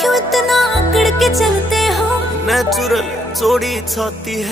क्यों इतना अकड़ के चलते हो? नेचुरल जोड़ी छाती है।